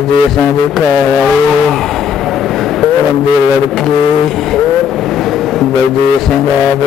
ਜੇ ਸਾਡੇ ਘਰ ਆਏ ਰੰਦੇ ਲੜਕੇ, ਬਲਦੇਵ ਸਿੰਘ ਆਬ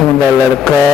ਉਹਦਾ ਲੜਕਾ,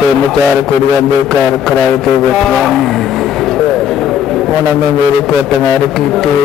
ਤਿੰਨ ਚਾਰ ਕੁੜੀਆਂ ਦੇ ਘਰ ਕਿਰਾਏ ਤੇ ਬੈਠੀਆਂ ਨੇ। ਉਹਨਾਂ ਨੇ ਮੇਰੇ ਕੋਟ ਮਾਰ ਕੀਤੀ।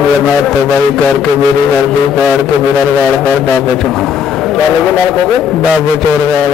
ਮੇਰਾ ਤਬਾਈ ਕਰਕੇ ਮੇਰੇ ਘਰ ਦੇ ਪਾੜ ਕੇ ਮੇਰਾ ਰਵਾਲ ਪਰ ਡੱਬ ਚੁੱਕਾ ਨਾਲ ਕੋਗੇ ਡੱਬ ਚੋਰ ਵਾਲ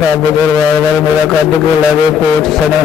ਡੱਬ ਚੋਰ ਵਾਲ ਮੇਰਾ ਕੱਢ ਕੇ ਲੈ ਗਏ ਪੋਚ ਸਣੇ।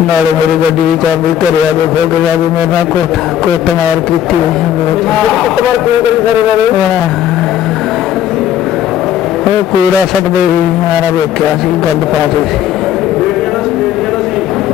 ਨਾਲੇ ਮੇਰੀ ਗੱਡੀ ਦੀ ਚਾਬੀ ਘਰੇ ਆ ਕੇ ਫਿਰ ਗਿਆ ਵੀ ਮੇਰੇ ਨਾਲ ਕੁੱਟ ਕੁੱਟਮਾਰ ਕੀਤੀ ਕੁੱਟਮਾਰ ਕਿਉਂ ਕਰੀ ਸਾਰੇ ਵਾਲੇ ਉਹ ਕੂੜਾ ਸੱਟਦੇ ਸੀ ਮੈਂ ਵੇਖਿਆ ਸੀ ਗੰਦ ਪਾਉਂਦੇ ਸੀ।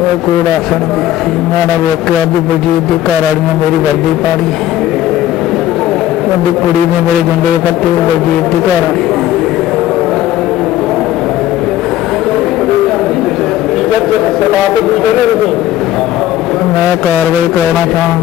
ਉਹ ਕੂੜਾ ਸੱਟਦੇ ਸੀ ਮੈਂ ਵੇਖਿਆ ਵੀ ਬਲਜੀਤ ਦੀ ਘਰ ਵਾਲੀਆਂ ਮੇਰੀ ਵਰਦੀ ਪਾੜੀ ਉਹਦੀ ਕੁੜੀ ਨੇ ਮੇਰੇ ਜੁੰਡੇ ਕੱਟੇ ਬਲਜੀਤ ਦੀ ਘਰ। ਮੈਂ ਕਾਰਵਾਈ ਕਰਾਉਣਾ ਚਾਹਾਂ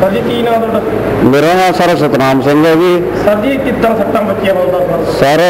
ਸਰ ਜੀ ਕੀ ਨਾਮ ਤੁਹਾਡਾ? ਮੇਰਾ ਨਾਮ ਸਰ ਸਤਨਾਮ ਸਿੰਘ ਹੈ ਜੀ। ਸਰ ਜੀ ਕਿੱਦਾਂ ਸੱਟਾਂ ਬੱਚਿਆਂ ਵੱਲ ਦਾ ਸਰ?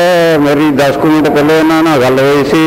ਮੇਰੀ 10 ਕੁ ਮਿੰਟ ਪਹਿਲੇ ਇਹਨਾਂ ਨਾਲ ਗੱਲ ਹੋਈ ਸੀ।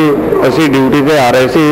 ਅਸੀਂ ਡਿਊਟੀ ਤੇ ਆ ਰਹੇ ਸੀ।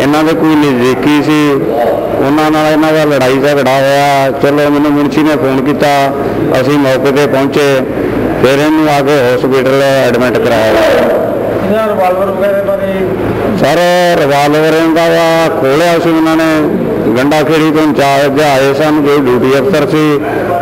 ਇਹਨਾਂ ਦੇ ਕੋਈ ਨਜ਼ਦੀਕੀ ਸੀ। ਉਹਨਾਂ ਨਾਲ ਇਹਨਾਂ ਦਾ ਲੜਾਈ ਝਗੜਾ ਹੋਇਆ। ਚਲੋ ਮੈਨੂੰ ਮੁਨਸ਼ੀ ਨੇ ਫੋਨ ਕੀਤਾ। ਅਸੀਂ ਮੌਕੇ ਤੇ ਪਹੁੰਚੇ। ਫਿਰ ਇਹਨੂੰ ਆ ਕੇ ਹਸਪੀਟਲ ਐਡਮਿਟ ਕਰਾਇਆ। ਇਹਦਾ ਰਿਵਾਲਵਰ ਵਗੈਰੇ ਬਾਰੇ ਸਰ ਰਿਵਾਲਵਰ ਦਾ ਖੋਲਿਆ ਸੀ ਉਹਨਾਂ ਨੇ। ਗੰਡਾ ਖੇੜੀ ਤੋਂ ਇੰਚਾਰਜ ਆਏ ਸਨ ਜੋ ਡਿਊਟੀ ਅਫਸਰ ਸੀ।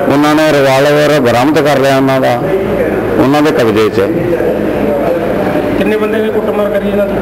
ਉਹਨਾਂ ਨੇ ਰਿਵਾਲਵਰ ਬਰਾਮਦ ਕਰ ਲਿਆ ਉਹਨਾਂ ਦਾ ਉਹਨਾਂ ਦੇ ਕਬਜ਼ੇ 'ਚ। ਕਿੰਨੇ ਬੰਦੇ ਨੇ ਕੁੱਟਮਾਰ ਕਰੀ ਇਹਨਾਂ ਦੀ?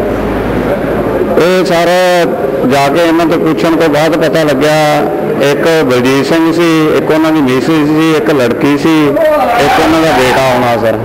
ਇਹ ਸਰ ਜਾ ਕੇ ਇਹਨਾਂ ਤੋਂ ਪੁੱਛਣ ਤੋਂ ਬਾਅਦ ਪਤਾ ਲੱਗਿਆ ਇੱਕ ਬਲਜੀਤ ਸਿੰਘ ਸੀ ਇੱਕ ਉਹਨਾਂ ਦੀ ਮਿਸਿਸ ਸੀ ਇੱਕ ਲੜਕੀ ਸੀ ਇੱਕ ਉਹਨਾਂ ਦਾ ਬੇਟਾ ਆਉਣਾ ਸਰ।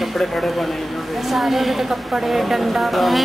ਕੱਪੜੇ ਫੜੇ ਪਾਣੇ ਸਾਰੇ ਉਹਦੇ ਤੇ ਕੱਪੜੇ ਡੰਡਾ ਸਾਰੇ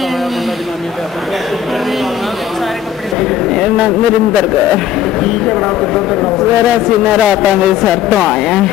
ਕੱਪੜੇ ਇਹ ਨਾ ਨਰਿੰਦਰ ਕੀ ਝਗੜਾ ਕਿੱਦਾਂ ਝਗੜਾ ਸਵੇਰੇ ਅਸੀਂ ਨਾ ਰਾਤਾਂ ਦੇ ਸਰ ਤੋਂ ਆਏ ਹਾਂ।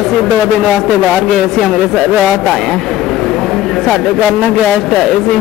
ਅਸੀਂ ਦੋ ਦਿਨ ਵਾਸਤੇ ਬਾਹਰ ਗਏ ਸੀ ਅੰਮ੍ਰਿਤਸਰ ਰਾਤ ਆਏ ਹਾਂ। ਸਾਡੇ ਘਰ ਨਾ ਗੈਸਟ ਆਏ ਸੀ।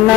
ਨਾ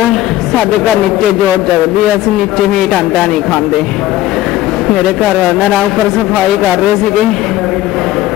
ਸਾਡੇ ਘਰ ਨੀਚੇ ਜ਼ੋਰ ਜਗਦੀ ਆ, ਅਸੀਂ ਨੀਚੇ ਮੀਟ ਆਂਡਾ ਨਹੀਂ ਖਾਂਦੇ। ਮੇਰੇ ਘਰ ਵਾਲਾ ਨਾ ਉੱਪਰ ਸਫ਼ਾਈ ਕਰ ਰਹੇ ਸੀਗੇ।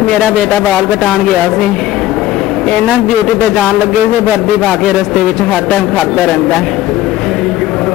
ਮੇਰਾ ਬੇਟਾ ਬਾਲ ਕਟਾਣ ਗਿਆ ਸੀ। ਇਹਨਾਂ ਡਿਊਟੀ ਤੇ ਜਾਣ ਲੱਗੇ ਸੀ ਵਰਦੀ ਪਾ ਕੇ ਰਸਤੇ ਵਿੱਚ ਹਰ ਟਾਈਮ ਖਾਦਾ ਰਹਿੰਦਾ।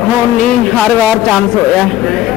ਹੁਣ ਨਹੀਂ ਹਰ ਵਾਰ ਚਾਂਸ ਹੋਇਆ।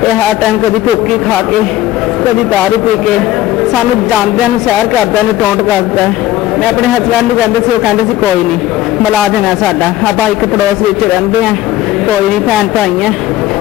ਇਹ ਹਰ ਟਾਈਮ ਕਦੀ ਭੁੱਕੀ ਖਾ ਕੇ ਕਦੀ ਦਾਰੂ ਪੀ ਕੇ ਸਾਨੂੰ ਜਾਣਦਿਆਂ ਨੂੰ ਸਹਿਰ ਕਰਦਿਆਂ ਨੂੰ, ਟੌਂਟ ਕਰਦਾ ਮੈਂ ਆਪਣੇ ਹਸਬੰਦ ਨੂੰ ਕਹਿੰਦੇ ਸੀ, ਉਹ ਕਹਿੰਦੇ ਸੀ, ਕੋਈ ਨਹੀਂ ਮਿਲਾ ਦੇਣਾ ਸਾਡਾ। ਆਪਾਂ ਇੱਕ ਪੜੋਸ ਵਿੱਚ ਰਹਿੰਦੇ ਆ ਕੋਈ ਨਹੀਂ ਭੈਣ ਭਾਈ ਹੈ,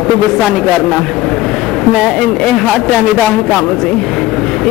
ਤੂੰ ਗੁੱਸਾ ਨਹੀਂ ਕਰਨਾ। ਮੈਂ ਇਹ ਹਰ ਟਾਈਮ ਇਹਦਾ ਹੀ ਕੰਮ ਸੀ।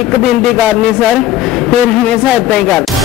ਇੱਕ ਦਿਨ ਦੀ ਕਰਨੀ ਸਰ। ਫਿਰ ਹਮੇਸ਼ਾ ਇਦਾਂ ਹੀ ਕਰਦਾ।